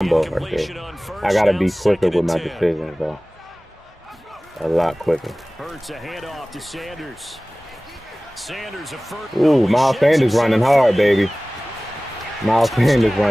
combo right there. I gotta be quicker with my decisions though. A lot quicker. Hurts a handoff to Sanders. Sanders a. Ooh, Miles Sanders running hard, baby. Miles Sanders running.